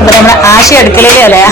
അപ്പൊ നമ്മളെ ആശി അടുക്കളയിലെ അല്ലേ?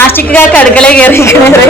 ആശിക്കാർക്ക് അടുക്കളയിൽ കയറിയിരിക്കുന്നത്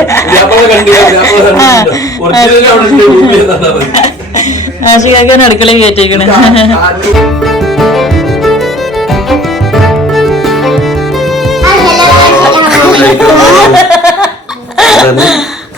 ആശിക്കാക്കാണ് അടുക്കളയിൽ കയറ്റിയിരിക്കണേ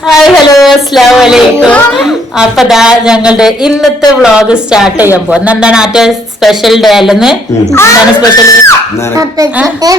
ഹായ് ഹലോ. അസ്സലാമു വലൈക്കും അപ്പൊ ദാ ഞങ്ങളുടെ ഇന്നത്തെ വ്ളോഗ് സ്റ്റാർട്ട് ചെയ്യാൻ പോകും എന്താണ് ആറ്റ സ്പെഷ്യൽ ഡേ അല്ലെന്ന്? എന്താണ് സ്പെഷ്യൽ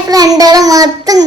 ഫ്രണ്ടുകൾ മൊത്തം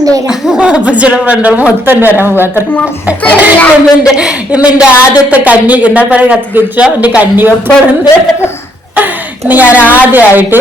ഫ്രണ്ടുകൾ മൊത്തം വരാൻ പോകാത്ര ഇന്നിന്റെ ആദ്യത്തെ കഞ്ഞി എന്താ പറയാ കത്തിച്ചോ എന്റെ കഞ്ഞി വെപ്പുണ്ട് ഇന്ന് ഞാൻ ആദ്യമായിട്ട്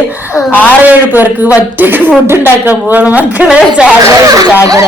ആറേഴ് പേർക്ക് ഒറ്റയ്ക്ക് ഫുഡ് ഉണ്ടാക്കാൻ പോകണം മക്കളെ. ചാകര ചാകര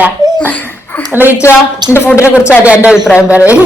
എന്റെ ഫുഡിനെ കുറിച്ച് ആദ്യം എന്റെ അഭിപ്രായം പറയും.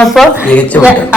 അപ്പൊ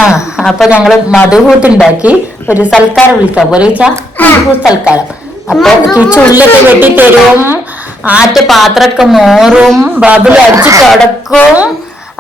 ആ അപ്പൊ ഞങ്ങൾ മധുഹൂത്ത് ഉണ്ടാക്കി ഒരു സൽക്കാരം വിളിക്കാം. പോലെ സൽക്കാരം. അപ്പൊ ചുള്ളൊക്കെ വെട്ടി തരും. ആറ്റ പാത്രമൊക്കെ മോറും ബബിൾ അടിച്ചു തുടക്കും.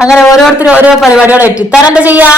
അങ്ങനെ ഓരോരുത്തരും ഓരോ പരിപാടികളെ എത്തി താൻ എന്താ ചെയ്യാ?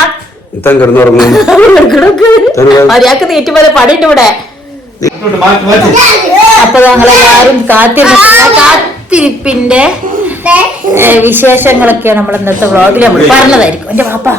മര്യാദയ്ക്ക് നീറ്റ് പോലെ പണിയിട്ട് ഇവിടെ അപ്പൊ ഞങ്ങളെല്ലാരും കാത്തിരുന്ന കാത്തിരിപ്പിന്റെ ഏ, വിശേഷങ്ങളൊക്കെയാണ് നമ്മൾ ഇന്നത്തെ വ്ളോഗിൽ നമ്മൾ പറഞ്ഞതായിരിക്കും. എന്റെ പാപ്പ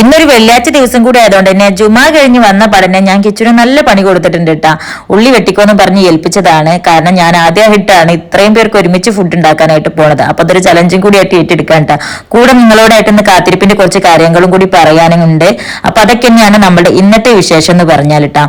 ഇന്നൊരു വെള്ളിയാഴ്ച ദിവസം കൂടി ആയതുകൊണ്ട് തന്നെ ജുമാ കഴിഞ്ഞ് വന്ന പഠനം ഞാൻ കിച്ചുന് നല്ല പണി കൊടുത്തിട്ടുണ്ട് കേട്ടാ ഉള്ളി വെട്ടിക്കോന്ന് പറഞ്ഞ് ഏൽപ്പിച്ചതാണ്. കാരണം ഞാൻ ആദ്യമായിട്ടാണ് ഇത്രയും പേർക്ക് ഒരുമിച്ച് ഫുഡ് ഉണ്ടാക്കാനായിട്ട് പോണത്. അപ്പൊ അതൊരു ചലഞ്ചും കൂടി ആയിട്ട് ഏറ്റെടുക്കാൻ കേട്ടാ കൂടെ നിങ്ങളോടായിട്ട് ഇന്ന് കാത്തിരിപ്പിന്റെ കുറച്ച് കാര്യങ്ങളും കൂടി പറയാനുണ്ട്. അപ്പൊ അതൊക്കെ തന്നെയാണ് നമ്മുടെ ഇന്നത്തെ വിശേഷം എന്ന് പറഞ്ഞാലിട്ടാ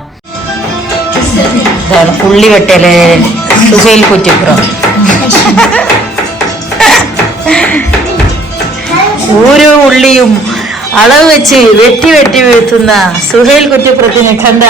ഇതാണ് പുള്ളി വെട്ടൽ സുഹൈൽ കുറ്റിപ്പുറം. ഓരോ ഉള്ളിയും അളവ് വെച്ച് വെട്ടി വെട്ടി വീഴ്ത്തുന്ന സുഹൈൽ കുറ്റിപ്പുറത്തിന് കണ്ട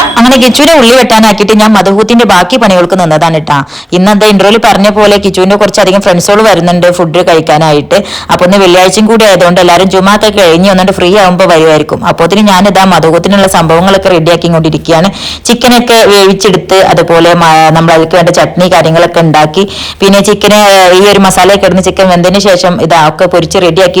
അങ്ങനെ കിച്ചുവിനെ ഉള്ളി വെട്ടാനാക്കിയിട്ട് ഞാൻ മധുഹൂത്തിന്റെ ബാക്കി പണികൾക്ക് നിന്നതാണ് കേട്ടാ. ഇന്ന് എന്താ ഇന്റർവ്യൂൽ പറഞ്ഞ പോലെ കിച്ചുവിന്റെ കുറച്ചധികം ഫ്രണ്ട്സുകൾ വരുന്നുണ്ട് ഫുഡ് കഴിക്കാനായിട്ട്. അപ്പൊ ഒന്ന് വെള്ളിയാഴ്ചയും കൂടി ആയതുകൊണ്ട് എല്ലാവരും ജുമാത്തൊക്കെ കഴിഞ്ഞ് വന്നിട്ട് ഫ്രീ ആകുമ്പോൾ വരുമായിരിക്കും. അപ്പോത്തിന് ഞാൻ ഇതാ മധുഹൂത്തിനുള്ള സംഭവങ്ങളൊക്കെ റെഡിയാക്കി കൊണ്ടിരിക്കുകയാണ് ചിക്കനൊക്കെ വേവിച്ചെടുത്ത് അതുപോലെ നമ്മൾ അതിലേക്ക് വേണ്ട ചട്നി കാര്യങ്ങളൊക്കെ ഉണ്ടാക്കി. പിന്നെ ചിക്കനെ ഈ ഒരു മസാലയൊക്കെ ഇടുന്ന ചിക്കൻ വെന്തതിന് ശേഷം ഇതാ ഒക്കെ പൊരിച്ച് റെഡിയാക്കി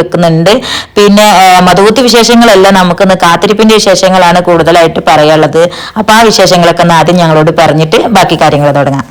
വെക്കുന്നുണ്ട്. പിന്നെ മധുകൂത്ത് വിശേഷങ്ങളെല്ലാം നമുക്കിന്ന് കാത്തിരിപ്പിന്റെ വിശേഷങ്ങളാണ് കൂടുതലായിട്ട് പറയാനുള്ളത്. അപ്പൊ ആ വിശേഷങ്ങളൊക്കെ ഒന്ന് ആദ്യം ഞങ്ങളോട് പറഞ്ഞിട്ട് ബാക്കി കാര്യങ്ങൾ തുടങ്ങാം.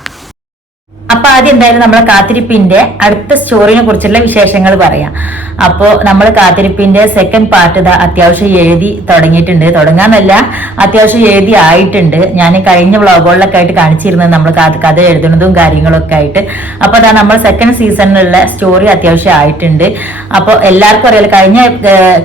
അപ്പൊ ആദ്യം എന്തായാലും നമ്മളെ കാത്തിരിപ്പിന്റെ അടുത്ത സ്റ്റോറിനെ കുറിച്ചുള്ള വിശേഷങ്ങൾ പറയാം. അപ്പോ നമ്മൾ കാത്തിരിപ്പിന്റെ സെക്കൻഡ് പാർട്ട് അത്യാവശ്യം എഴുതി തുടങ്ങിയിട്ടുണ്ട്. തുടങ്ങാന്നല്ല അത്യാവശ്യം എഴുതി ആയിട്ടുണ്ട്. ഞാൻ കഴിഞ്ഞ വ്ളോഗുകളിലൊക്കെ ആയിട്ട് കാണിച്ചിരുന്നത് നമ്മൾ കഥ എഴുതുന്നതും കാര്യങ്ങളൊക്കെ ആയിട്ട്. അപ്പൊ അതാ നമ്മൾ സെക്കൻഡ് സീസണിലുള്ള സ്റ്റോറി അത്യാവശ്യം ആയിട്ടുണ്ട്. അപ്പോൾ എല്ലാവർക്കും അറിയാലോ കഴിഞ്ഞ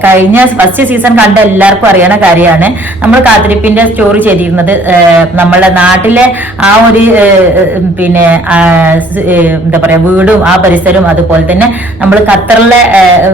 കഴിഞ്ഞ ഫസ്റ്റ് സീസൺ കണ്ട എല്ലാവർക്കും അറിയണ കാര്യമാണ്. നമ്മൾ കാത്തിരിപ്പിന്റെ സ്റ്റോറി ചെയ്തിരുന്നത് നമ്മളെ നാട്ടിലെ ആ ഒരു പിന്നെ എന്താ പറയാ വീടും ആ പരിസരവും അതുപോലെ തന്നെ നമ്മൾ ഖത്തറിലെ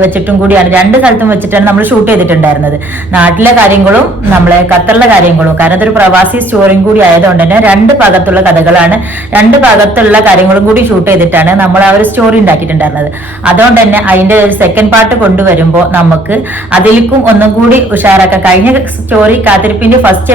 വെച്ചിട്ടും കൂടിയാണ്. രണ്ട് സ്ഥലത്തും വെച്ചിട്ടാണ് നമ്മൾ ഷൂട്ട് ചെയ്തിട്ടുണ്ടായിരുന്നത്. നാട്ടിലെ കാര്യങ്ങളും നമ്മളെ ഖത്തറിലെ കാര്യങ്ങളും. കാരണം അതൊരു പ്രവാസി സ്റ്റോറിയും കൂടി ആയതുകൊണ്ട് തന്നെ രണ്ട് ഭാഗത്തുള്ള കഥകളാണ് രണ്ട് ഭാഗത്തുള്ള കാര്യങ്ങളും കൂടി ഷൂട്ട് ചെയ്തിട്ടാണ് നമ്മൾ ആ ഒരു സ്റ്റോറി ഉണ്ടാക്കിയിട്ടുണ്ടായിരുന്നത്. അതുകൊണ്ട് തന്നെ അതിന്റെ സെക്കൻഡ് പാർട്ട് കൊണ്ടുവരുമ്പോൾ നമുക്ക് അതിലേക്കും ഒന്നും കൂടി ഉഷാറാക്കാം. കഴിഞ്ഞ സ്റ്റോറി കാത്തിരിപ്പിന്റെ ഫസ്റ്റ്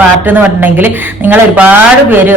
പാർട്ട് എന്ന് പറഞ്ഞിട്ടുണ്ടെങ്കിൽ നിങ്ങൾ ഒരുപാട് പേര്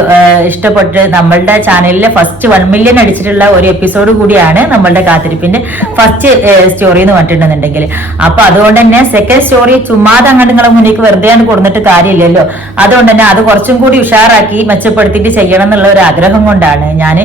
ഇഷ്ടപ്പെട്ട് നമ്മളുടെ ചാനലിലെ ഫസ്റ്റ് വൺ മില്യൺ അടിച്ചിട്ടുള്ള ഒരു എപ്പിസോഡ് കൂടിയാണ് നമ്മളുടെ കാത്തിരിപ്പിന്റെ ഫസ്റ്റ് സ്റ്റോറി എന്ന് പറഞ്ഞിട്ടുണ്ടെന്നുണ്ടെങ്കിൽ. അപ്പൊ അതുകൊണ്ട് തന്നെ സെക്കൻഡ് സ്റ്റോറി ചുമ്മാതെ അങ്ങോട്ട് നിങ്ങളെ മുന്നിലേക്ക് വെറുതെ ആണ് കൊടുത്തിട്ട് കാര്യമില്ലല്ലോ. അതുകൊണ്ട് തന്നെ അത് കുറച്ചും കൂടി ഉഷാറാക്കി മെച്ചപ്പെടുത്തിയിട്ട് ചെയ്യണം എന്നുള്ള ഒരു ആഗ്രഹം കൊണ്ടാണ് ഞാൻ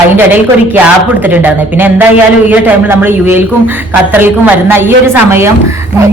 അതിന്റെ ഇടയിൽ ഒരു ക്യാപ്പ് എടുത്തിട്ടുണ്ടായിരുന്നത്. പിന്നെ എന്തായാലും ഈ ടൈമിൽ നമ്മൾ യു എയിൽക്കും ഖത്തറിൽക്കും വരുന്ന ഈ ഒരു സമയം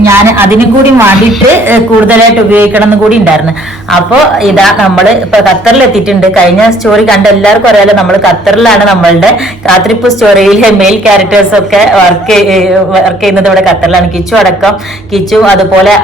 ഞാൻ അതിനും കൂടി വേണ്ടിയിട്ട് കൂടുതലായിട്ട് ഉപയോഗിക്കണം എന്ന് കൂടി ഉണ്ടായിരുന്നു. അപ്പോ ഇതാ നമ്മൾ ഇപ്പൊ ഖത്തറിൽ എത്തിയിട്ടുണ്ട് കഴിഞ്ഞ സ്റ്റോറി കണ്ട എല്ലാവർക്കും അറിയാലോ നമ്മൾ ഖത്തറിലാണ് നമ്മളുടെ. കാത്തിരിപ്പ് സ്റ്റോറിയിലെ മെയിൽ ക്യാരക്ടേഴ്സ് ഒക്കെ വർക്ക് വർക്ക് ചെയ്യുന്നത് ഇവിടെ ഖത്തറിലാണ്. കിച്ചു അടക്കം. കിച്ചു അതുപോലെ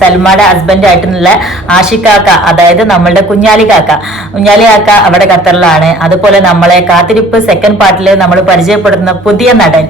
സൽമാന്റെ ഹസ്ബൻഡ് ആയിട്ടുള്ള ആഷിക്കാക്ക അതായത് നമ്മളുടെ കുഞ്ഞാലി കാക്ക. കുഞ്ഞാലി കാക്ക അവിടെ ഖത്തറിലാണ്. അതുപോലെ നമ്മളെ കാത്തിരിപ്പ് സെക്കൻഡ് പാർട്ടിൽ നമ്മൾ പരിചയപ്പെടുന്ന പുതിയ നടൻ.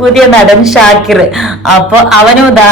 പുതിയ നടൻ ഷാക്കിർ. അപ്പൊ അവനും ഇതാ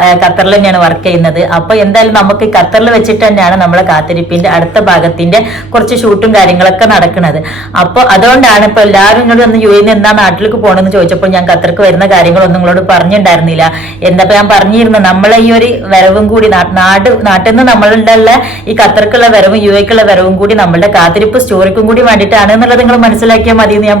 ഖത്തറിൽ തന്നെയാണ് വർക്ക് ചെയ്യുന്നത്. അപ്പൊ എന്തായാലും നമുക്ക് ഖത്തറിൽ വെച്ചിട്ട് തന്നെയാണ് നമ്മളെ കാത്തിരിപ്പിന്റെ അടുത്ത ഭാഗത്തിന്റെ കുറച്ച് ഷൂട്ടും കാര്യങ്ങളൊക്കെ നടക്കുന്നത്. അപ്പോൾ അതുകൊണ്ടാണ് ഇപ്പൊ എല്ലാവരും ഇങ്ങോട്ട് ഒന്ന് യു എന്ന് എന്താ നാട്ടിലേക്ക് പോകണമെന്ന് ചോദിച്ചപ്പോൾ ഞാൻ ഖത്തർക്ക് വരുന്ന കാര്യങ്ങളൊന്നും നിങ്ങളോട് പറഞ്ഞിട്ടുണ്ടായിരുന്നില്ല എന്താ ഞാൻ പറഞ്ഞിരുന്നു നമ്മളെ ഈ ഒരു വരവും കൂടി നാട് നാട്ടിൽ നിന്ന് നമ്മളുടെ ഈ ഖത്തർക്കുള്ള വരവും യു എക്കുള്ള വരവും കൂടി നമ്മളുടെ കാത്തിരിപ്പ് സ്റ്റോറിക്കും കൂടി വേണ്ടിയിട്ടാണ് എന്നുള്ളത് നിങ്ങൾ മനസ്സിലാക്കിയാൽ മതി എന്ന് ഞാൻ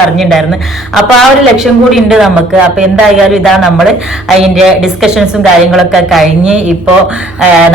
പറഞ്ഞിട്ടുണ്ടായിരുന്നു അപ്പൊ ആ ഒരു ലക്ഷ്യം കൂടി ഉണ്ട് നമുക്ക്. അപ്പൊ എന്തായാലും ഇതാ നമ്മൾ അതിന്റെ ഡിസ്കഷൻസും കാര്യങ്ങളൊക്കെ കഴിഞ്ഞ് ഇപ്പോ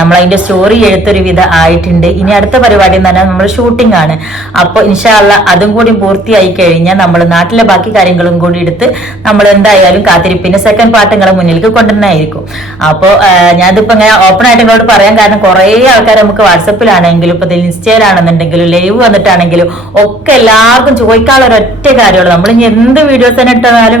നമ്മൾ അതിന്റെ സ്റ്റോറി എഴുത്തൊരു വിധ ആയിട്ടുണ്ട്. ഇനി അടുത്ത പരിപാടി എന്ന് പറഞ്ഞാൽ നമ്മൾ ഷൂട്ടിംഗ് ആണ്. അപ്പോൾ ഇൻഷാല്ല അതും കൂടി പൂർത്തിയായി കഴിഞ്ഞാൽ നമ്മൾ നാട്ടിലെ ബാക്കി കാര്യങ്ങളും കൂടി എടുത്ത് നമ്മൾ എന്തായാലും കാത്തിരിപ്പിന്റെ സെക്കൻഡ് പാർട്ട് നിങ്ങളെ മുന്നിലേക്ക് കൊണ്ടുവരുന്നതായിരിക്കും അപ്പോൾ ഞാനിപ്പോ ഇങ്ങനെ ഓപ്പൺ ആയിട്ട് നിങ്ങളോട് പറയാൻ കാരണം കുറേ ആൾക്കാർ നമുക്ക് വാട്സപ്പിലാണെങ്കിലും ഇപ്പൊ ഇൻസ്റ്റയിലാണെന്നുണ്ടെങ്കിലും ലൈവ് വന്നിട്ടാണെങ്കിലും ഒക്കെ എല്ലാവർക്കും ചോദിക്കാനുള്ള ഒരൊറ്റ കാര്യമുള്ളൂ. നമ്മൾ ഇനി എന്ത് വീഡിയോസ് തന്നെ ഇട്ടാലും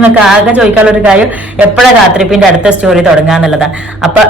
നിങ്ങൾക്ക് ആകെ ചോദിക്കാനുള്ള ഒരു കാര്യം എപ്പോഴാണ് കാത്തിരിപ്പിന്റെ അടുത്ത സ്റ്റോറി തുടങ്ങാന്നുള്ളതാണ്. അപ്പൊ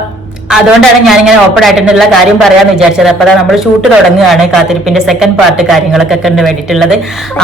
അതുകൊണ്ടാണ് ഞാൻ ഞാനിങ്ങനെ ഓപ്പൺ ആയിട്ടുള്ള കാര്യം പറയാന്ന് വിചാരിച്ചത്. അപ്പൊ നമ്മൾ ഷൂട്ട് തുടങ്ങുകയാണ് കാത്തിരിപ്പിന്റെ സെക്കൻഡ് പാർട്ട് കാര്യങ്ങളൊക്കെ കണ്ട് വേണ്ടിയിട്ടുള്ളത്.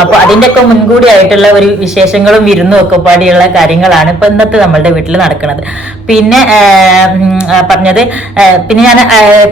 അപ്പൊ അതിന്റെ ഒക്കെ മുൻകൂടി ആയിട്ടുള്ള ഒരു വിശേഷങ്ങളും വിരുന്നും ഒക്കെ പാടിയുള്ള കാര്യങ്ങളാണ് ഇപ്പൊ ഇന്നത്തെ നമ്മളുടെ വീട്ടിൽ നടക്കുന്നത്. പിന്നെ പറഞ്ഞത് പിന്നെ ഞാൻ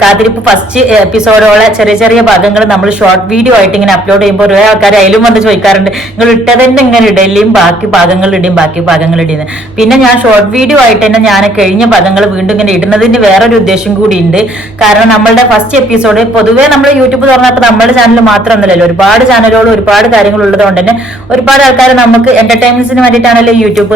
കാത്തിരിപ്പ് ഫസ്റ്റ് എപ്പിസോഡോളെ ചെറിയ ചെറിയ ഭാഗങ്ങൾ നമ്മൾ ഷോർട്ട് വീഡിയോ ആയിട്ട് ഇങ്ങനെ അപ്ലോഡ് ചെയ്യുമ്പോൾ ഒരേ ആൾക്കാർ അതിലും വന്ന് ചോദിക്കാറുണ്ട്. നിങ്ങൾ ഇട്ടതന്നെ ഇങ്ങനെ ഇടയിലും ബാക്കി ഭാഗങ്ങൾ ഇടും ബാക്കി ഭാഗങ്ങൾ ഇടുന്നത് പിന്നെ ഞാൻ ഷോർട്ട് വീഡിയോ ആയിട്ട് തന്നെ ഞാൻ കഴിഞ്ഞ ഭാഗങ്ങൾ വീണ്ടും ഇങ്ങനെ ഇടുന്നതിന്റെ വേറൊരു ഉദ്ദേശം കൂടിയുണ്ട്. കാരണം നമ്മളുടെ ഫസ്റ്റ് എപ്പിസോഡ് പൊതുവേ നമ്മൾ യൂട്യൂബ് തുറന്നപ്പോൾ നമ്മുടെ ചാനൽ മാത്രമൊന്നുമല്ലല്ലോ. ഒരുപാട് ചാനലുകളും ഒരുപാട് കാര്യങ്ങൾ ഉള്ളതുകൊണ്ട് തന്നെ ഒരുപാട് ആൾക്കാർ നമുക്ക് എന്റർടൈൻമെന്റ്സിന് വേണ്ടിയിട്ടാണല്ലോ യൂട്യൂബ്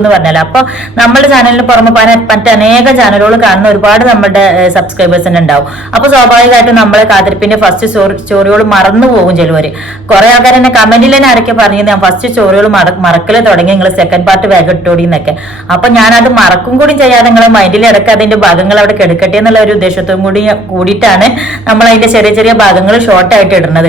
എന്ന് പറഞ്ഞാൽ അപ്പൊ നമ്മുടെ ചാനലിന് പുറമെ മറ്റനേക ചാനലുകൾ കാണുന്ന ഒരുപാട് നമ്മുടെ സബ്സ്ക്രൈബേഴ്സ് തന്നെ ഉണ്ടാവും. അപ്പൊ സ്വാഭാവികമായിട്ടും നമ്മളെ കാത്തിരിപ്പിന്റെ ഫസ്റ്റ് സ്റ്റോറികൾ മറന്നു പോകും ചിലവർ കുറെ ആൾക്കാർ എന്നെ കമന്റിൽ തന്നെ ആരൊക്കെ പറഞ്ഞത് ഞാൻ ഫസ്റ്റ് സ്റ്റോറികൾ മറക്കൽ തുടങ്ങി. നിങ്ങൾ സെക്കൻഡ് പാർട്ട് വേഗം ഇട്ടോടി എന്നൊക്കെ. അപ്പൊ ഞാനത് മറക്കും കൂടി ചെയ്യാതെ നിങ്ങളെ മൈൻഡിൽ ഇടയ്ക്ക് അതിന്റെ ഭാഗങ്ങൾ അവിടെ കിടക്കട്ടെ എന്നുള്ള ഒരു ഉദ്ദേശത്തോടും കൂടി കൂടിയിട്ടാണ് നമ്മൾ അതിന്റെ ചെറിയ ചെറിയ ഭാഗങ്ങൾ ഷോർട്ട് ആയിട്ട് ഇടുന്നത്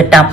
ഇട്ടാം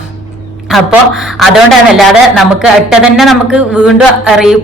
അപ്പോ അതുകൊണ്ടാണ് അല്ലാതെ നമുക്ക് ഇട്ട തന്നെ നമുക്ക് വീണ്ടും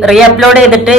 റീ അപ്ലോഡ് ചെയ്തിട്ട്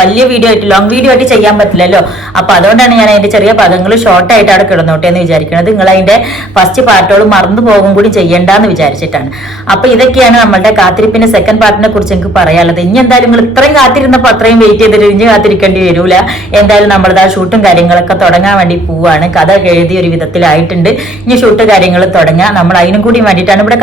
വലിയ വീഡിയോ ആയിട്ട് ലോങ് വീഡിയോ ആയിട്ട് ചെയ്യാൻ പറ്റില്ലല്ലോ. അപ്പൊ അതുകൊണ്ടാണ് ഞാൻ അതിന്റെ ചെറിയ പദങ്ങൾ ഷോർട്ട് ആയിട്ട് അവിടെ കിടന്നോട്ടെ എന്ന് വിചാരിക്കുന്നത്. നിങ്ങൾ അതിന്റെ ഫസ്റ്റ് പാർട്ടുകൾ മറന്നു പോകും കൂടി ചെയ്യണ്ടെന്ന് വിചാരിച്ചിട്ടാണ്. അപ്പൊ ഇതൊക്കെയാണ് നമ്മളുടെ കാത്തിരിപ്പിന്റെ സെക്കൻഡ് പാർട്ടിനെ കുറിച്ച് എനിക്ക് പറയാനുള്ളത്. ഇനി എന്തായാലും നിങ്ങൾ ഇത്രയും കാത്തിരുന്നപ്പോൾ അത്രയും വെയിറ്റ് ചെയ്തിട്ട് ഇനി കാത്തിരിക്കേണ്ടി വരൂല. എന്തായാലും നമ്മളത് ആ ഷൂട്ടും കാര്യങ്ങളൊക്കെ തുടങ്ങാൻ വേണ്ടി പോവാണ്. കഥ എഴുതിയ ഒരു വിധത്തിലായിട്ടുണ്ട്. ഇനി ഷൂട്ട് കാര്യങ്ങൾ തുടങ്ങാം. നമ്മൾ അതിനും കൂടി വേണ്ടിയിട്ടാണ് ഇവിടെ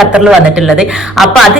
ഖത്തറിൽ വന്നിട്ടുള്ളത്. അപ്പൊ അത്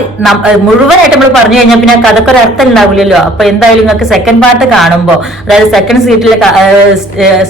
മുഴുവനായിട്ട് നമ്മൾ പറഞ്ഞു കഴിഞ്ഞാൽ പിന്നെ കഥക്കൊരു അർത്ഥം ഉണ്ടാവില്ലല്ലോ അപ്പൊ എന്തായാലും നിങ്ങൾക്ക് സെക്കൻഡ് പാർട്ട് കാണുമ്പോൾ അതായത് സെക്കൻഡ് സീറ്റിലെ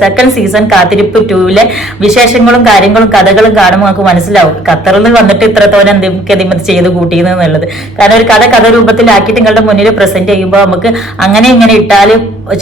സെക്കൻഡ് സീസൺ കാത്തിരിപ്പ് ടൂവിലെ വിശേഷങ്ങളും കാര്യങ്ങളും കഥകളും കാണുമ്പോൾ നമുക്ക് മനസ്സിലാവും. ഖത്തറിൽ വന്നിട്ട് ഇത്രത്തോളം എന്തൊക്കെ ചെയ്ത് കൂട്ടിയെന്നുള്ളത് കാരണം ഒരു കഥ കഥ രൂപത്തിലാക്കിയിട്ട് നിങ്ങളുടെ മുന്നിൽ പ്രസന്റ് ചെയ്യുമ്പോൾ നമുക്ക് അങ്ങനെ ഇങ്ങനെ ഇട്ടാൽ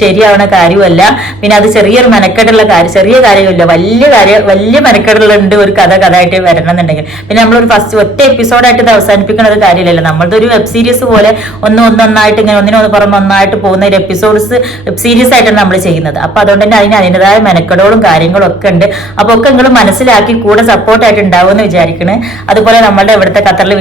ശരിയാവണ കാര്യമല്ല. പിന്നെ അത് ചെറിയൊരു മെനക്കെട്ടുള്ള കാര്യം ചെറിയ കാര്യമില്ല. വലിയ കാര്യം വലിയ മെനക്കെടുകളുണ്ട് ഒരു കഥ കഥ ആയിട്ട് വരണം എന്നുണ്ടെങ്കിൽ പിന്നെ നമ്മളൊരു ഫസ്റ്റ് ഒറ്റ എപ്പിസോഡായിട്ട് ഇത് അവസാനിപ്പിക്കുന്ന ഒരു കാര്യമില്ലല്ലോ. നമ്മളത് വെബ് സീരീസ് പോലെ ഒന്ന് ഒന്നൊന്നായിട്ട് ഇങ്ങനെ ഒന്നിനൊന്ന് പുറമെ ഒന്നായിട്ട് പോകുന്ന ഒരു എപ്പിസോഡ്സ് വെബ് സീരീസ് ആയിട്ടാണ് നമ്മൾ ചെയ്യുന്നത്. അപ്പൊ അതുകൊണ്ട് തന്നെ അതിന് അതിന്റെതായ മെനക്കെടുകളും കാര്യങ്ങളും ഒക്കെ ഉണ്ട്. അപ്പൊ ഒക്കെ നിങ്ങൾ മനസ്സിലാക്കി കൂടെ സപ്പോർട്ടായിട്ട് ഉണ്ടാവും എന്ന് വിചാരിക്കണ്. അതുപോലെ നമ്മളുടെ ഇവിടുത്തെ ഖത്തറിലെ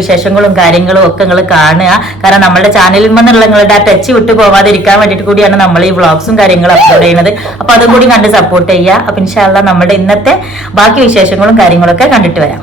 വിശേഷങ്ങളും കാര്യങ്ങളും ഒക്കെ നിങ്ങൾ കാണുക. കാരണം നമ്മുടെ ചാനലിൽ നിന്നുള്ള നിങ്ങളുടെ ആ ടച്ച് വിട്ടു പോവാതിരിക്കാൻ വേണ്ടിയിട്ട് കൂടിയാണ് നമ്മൾ ഈ വ്ളോഗ്സും കാര്യങ്ങളും അപ്ലോഡ് ചെയ്യുന്നത്. അപ്പൊ അതും കൂടി കണ്ട് സപ്പോർട്ട് ചെയ്യുക. അപ്പൊ ഇൻഷാല്ല നമ്മുടെ ഇന്നത്തെ ബാക്കി വിശേഷങ്ങളും കാര്യങ്ങളൊക്കെ കണ്ടിട്ട് വരാം.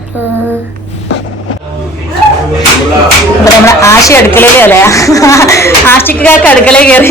അപ്പൊ നമ്മുടെ ആശി അടുക്കളയിൽ അല്ലേ? ആശിക്കാർക്ക് അടുക്കളയിൽ കയറി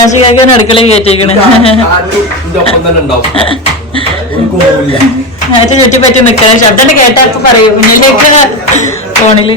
ആശിക്കാക്കാൻ അടുക്കളയിൽ കയറ്റിക്കണ് ചുറ്റിപ്പറ്റി നിക്കണേ. ശബ്ദം കേട്ടാ ഇപ്പൊ പറയും. മുന്നിലേക്ക് ഫോണിൽ.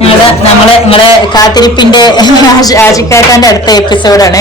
നിങ്ങളെ നമ്മളെ നിങ്ങളെ കാത്തിരിപ്പിന്റെ ആശി- ആശിക്കാക്കാന്റെ അടുത്ത എപ്പിസോഡാണ്.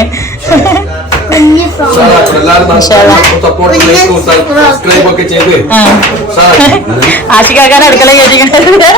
ആശിക്കാക്കാൻ അടുക്കള കേട്ടിട്ടുണ്ട്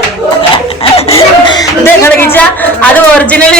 അത് ഒറിജിനൽ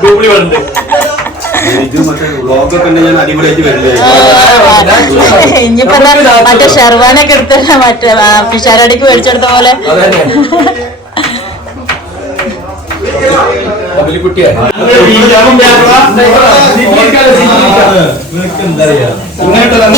ഡ്യൂപ്ലി മറ്റേ ഇനിയിപ്പോ ഷെർവാനൊക്കെ എടുത്തല്ല മറ്റേ പിഷാരടിക്ക് മേടിച്ചെടുത്ത പോലെ.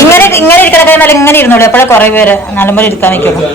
ഇങ്ങനെ ഇങ്ങനെ ഇരിക്കണ നല്ല ഇങ്ങനെ ഇരുന്നോളൂ. എപ്പോഴാ കൊറേ പേര് നല്ലപോലെ ഇരിക്കാൻ വെക്കുള്ളൂ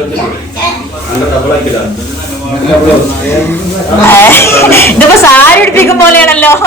ഇതിപ്പോ സാരി പോലെയാണല്ലോ?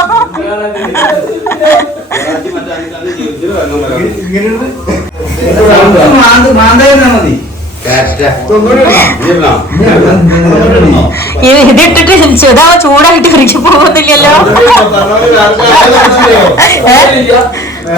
ഇത് ഇതിട്ടിട്ട് ചെതാവ ചൂടായിട്ട് ഫ്രിഡ്ജ് പോകുന്നില്ലല്ലോ.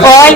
ഫോയിൽ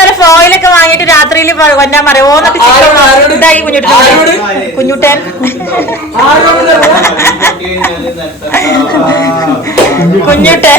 നല്ല ഫോയിലൊക്കെ വാങ്ങിയിട്ട് രാത്രിയിൽ കൊന്നാൻ മറിയോ? ഇതായി കുഞ്ഞുട്ടൻ. കുഞ്ഞുട്ടൻ കുഞ്ഞുട്ടൻ.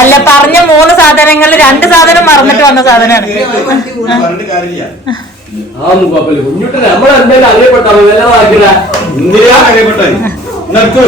അല്ല പറഞ്ഞ മൂന്ന് സാധനങ്ങളിൽ രണ്ട് സാധനം മറന്നിട്ട് വന്ന സാധനമാണ്. ആ കുഞ്ഞുട്ടൻ നമ്മളെന്തായാലും അറിയപ്പെട്ടാ? അറിയപ്പെട്ടു? നിർത്ത്.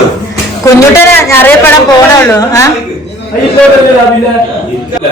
കുഞ്ഞുട്ടൻ അറിയപ്പെടാൻ പോണുള്ളൂ ആ?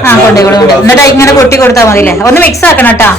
ആ കൊണ്ടേ എന്നിട്ട് ഇങ്ങനെ പൊട്ടി കൊടുത്താൽ മതില്ലേ ഒന്ന് മിക്സ് ആക്കണം കേട്ടാ.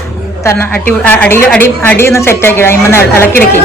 തന്നെ അടി അടിയിൽ അടി അടി ഒന്ന് സെറ്റ് ആക്കി ഇമ്മന്ന് ഇളക്കിടക്കി.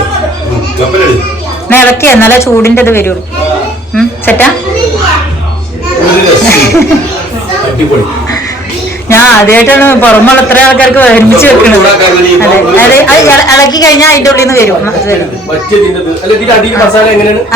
എന്നാ ഇളക്കി എന്നാലേ ചൂടിന്റെ ഇത് വരുള്ളൂ. സെറ്റാ അടിപൊളി. ഞാൻ ആദ്യമായിട്ടാണ് പുറമുള്ള ഇത്ര ആൾക്കാർക്ക് ഒരുമിച്ച് വെക്കുന്നത് അതെ അതെ അത് ഇളക്കി കഴിഞ്ഞാൽ അതിന്റെ ഉള്ളിൽ നിന്ന് വരും.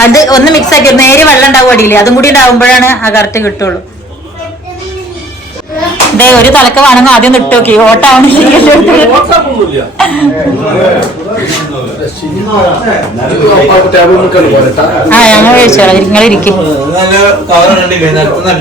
അത് ഒന്ന് മിക്സ് ആക്കി നേരെ വെള്ളം ഉണ്ടാവും അടിയിൽ. അതും കൂടി ഉണ്ടാവുമ്പോഴാണ് ആ കറക്റ്റ് കിട്ടുള്ളൂ. ദേ ഒരു തലക്ക് വേണമെങ്കിൽ ആദ്യം ആ ഞങ്ങൾ കഴിച്ചോളാം. നിങ്ങൾ ഇരിക്കും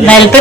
നിലത്ത്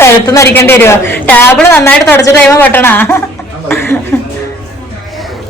നിലത്ത് നരിക്കേണ്ടി വരുമോ ടാബിൾ നന്നായിട്ട് തുടച്ച ടൈമ കൊട്ടണ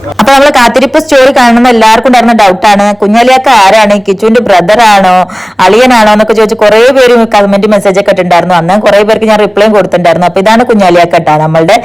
അപ്പൊ നമ്മൾ കാത്തിരിപ്പ് സ്റ്റോറി കാണുന്ന എല്ലാവർക്കും ഉണ്ടായിരുന്ന ആണ്. കുഞ്ഞാലിയാക്ക ആരാണ്? കിച്ചുവിന്റെ ബ്രദർ ആണോ? അളിയനാണോ? എന്നൊക്കെ ചോദിച്ചു കുറെ പേര് കമന്റ് മെസ്സേജ് ഒക്കെ ഇട്ടുണ്ടായിരുന്നു അന്ന് കുറെ പേർക്ക് ഞാൻ റിപ്ലൈ കൊടുത്തിട്ടുണ്ടായിരുന്നു. അപ്പൊ ഇതാണ് കുഞ്ഞാലിയാക്ക നമ്മളുടെ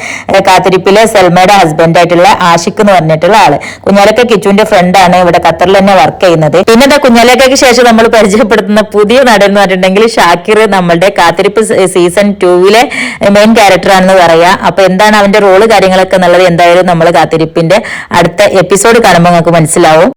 കാത്തിരിപ്പിലെ സെൽമയുടെ ഹസ്ബൻഡ് ആയിട്ടുള്ള ആഷിഖ് എന്ന് പറഞ്ഞിട്ടുള്ള ആൾ. കുഞ്ഞാലിയൊക്കെ കിച്ചുവിന്റെ ഫ്രണ്ട് ആണ്. ഇവിടെ ഖത്തറിൽ തന്നെ വർക്ക് ചെയ്യുന്നത്. പിന്നെ എന്താ ശേഷം നമ്മൾ പരിചയപ്പെടുത്തുന്ന പുതിയ നടൻ എന്ന് പറഞ്ഞിട്ടുണ്ടെങ്കിൽ ഷാക്കിർ നമ്മളുടെ കാത്തിരിപ്പ് സീസൺ ടൂവിലെ മെയിൻ ക്യാരക്ടർ ആണെന്ന് പറയാ. അപ്പൊ എന്താണ് അവന്റെ റോൾ കാര്യങ്ങളൊക്കെ എന്നുള്ളത് എന്തായാലും നമ്മൾ കാത്തിരിപ്പിന്റെ അടുത്ത എപ്പിസോഡ് കാണുമ്പോൾ നിങ്ങൾക്ക് മനസ്സിലാവും.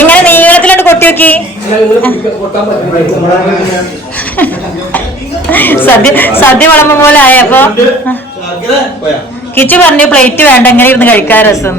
എങ്ങനെ നീളത്തിലോട്ട് കൊട്ടി നോക്കി സദ്യ സദ്യ വിളമ്പ പോലെ ആയപ്പോ കിച്ചു പറഞ്ഞു പ്ലേറ്റ് വേണ്ട എങ്ങനെ ഇരുന്ന് കഴിക്കാൻ രസം.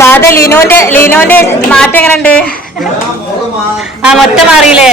ഫാദർ ലീനോന്റെ ലീനോന്റെ മാറ്റം എങ്ങനെയുണ്ട് ആ മൊത്തം മാറിയില്ലേ?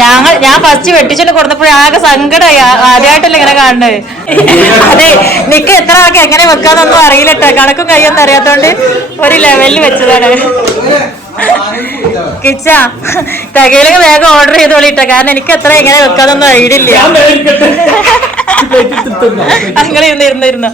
ഞങ്ങൾ ഞാൻ ഫസ്റ്റ് വെട്ടിച്ചോണ്ട് കൊടുത്തപ്പോഴേ ആകെ സങ്കടമായി ആദ്യമായിട്ടല്ലേ ഇങ്ങനെ കാണുന്നത്. അതെ നിക്ക് എത്ര ആൾക്ക് എങ്ങനെ വെക്കാന്നൊന്നും അറിയില്ല കണക്കും കയ്യൊന്നും അറിയാത്തോണ്ട് ഒരു ലെവലിൽ വെച്ചതാണ്. കിച്ച തകയിലൊക്കെ വേഗം ഓർഡർ ചെയ്തോളിട്ട. കാരണം എനിക്ക് എത്ര എങ്ങനെ വെക്കാന്നൊന്നും ഐഡിയ ഇല്ല. അങ്ങനെ ഇരുന്ന് ഇരുന്നിരുന്നു.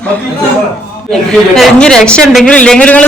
ഇനി രക്ഷ ഉണ്ടെങ്കിലും ഇല്ലെങ്കിൽ നിങ്ങൾ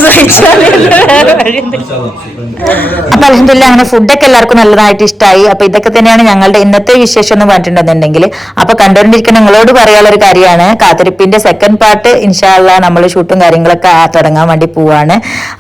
അപ്പൊ അലഹമില്ല അങ്ങനെ ഫുഡൊക്കെ എല്ലാവർക്കും നല്ലതായിട്ട് ഇഷ്ടമായി അപ്പൊ ഇതൊക്കെ തന്നെയാണ് ഞങ്ങളുടെ ഇന്നത്തെ വിശേഷം എന്ന് പറഞ്ഞിട്ടുണ്ടെന്നുണ്ടെങ്കിൽ. അപ്പൊ കണ്ടുകൊണ്ടിരിക്കുന്ന നിങ്ങളോട് പറയാനുള്ള ഒരു കാര്യമാണ് കാത്തിരിപ്പിന്റെ സെക്കൻഡ് പാർട്ട് ഇൻഷാല്ല നമ്മൾ ഷൂട്ടും കാര്യങ്ങളൊക്കെ തുടങ്ങാൻ വേണ്ടി പോവാണ്.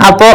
അപ്പോ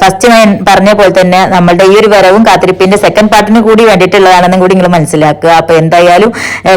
ഫസ്റ്റ് ഞാൻ പറഞ്ഞ പോലെ തന്നെ നമ്മളുടെ ഈ ഒരു വരവും കാത്തിരിപ്പിന്റെ സെക്കൻഡ് പാർട്ടിന് കൂടി വേണ്ടിയിട്ടുള്ളതാണെന്നും കൂടി നിങ്ങൾ മനസ്സിലാക്കുക. അപ്പൊ എന്തായാലും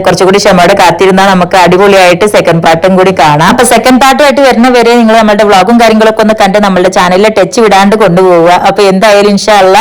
കുറച്ചുകൂടി ക്ഷമയോടെ കാത്തിരുന്നാൽ നമുക്ക് അടിപൊളിയായിട്ട് സെക്കൻഡ് പാർട്ടും കൂടി കാണാം. അപ്പൊ സെക്കൻഡ് പാർട്ടുമായിട്ട് വരുന്ന വരെ നിങ്ങൾ നമ്മുടെ വ്ളോഗും കാര്യങ്ങളൊക്കെ ഒന്ന് കണ്ട് നമ്മുടെ ചാനലിലെ ടച്ച് വിടാണ്ട് കൊണ്ടുപോവുക. അപ്പൊ എന്തായാലും ഇൻഷാല്ല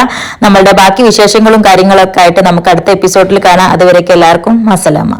നമ്മളുടെ ബാക്കി വിശേഷങ്ങളും കാര്യങ്ങളൊക്കെ ആയിട്ട് നമുക്ക് അടുത്ത എപ്പിസോഡിൽ കാണാം. അതുവരേക്കും എല്ലാവർക്കും അസലാമ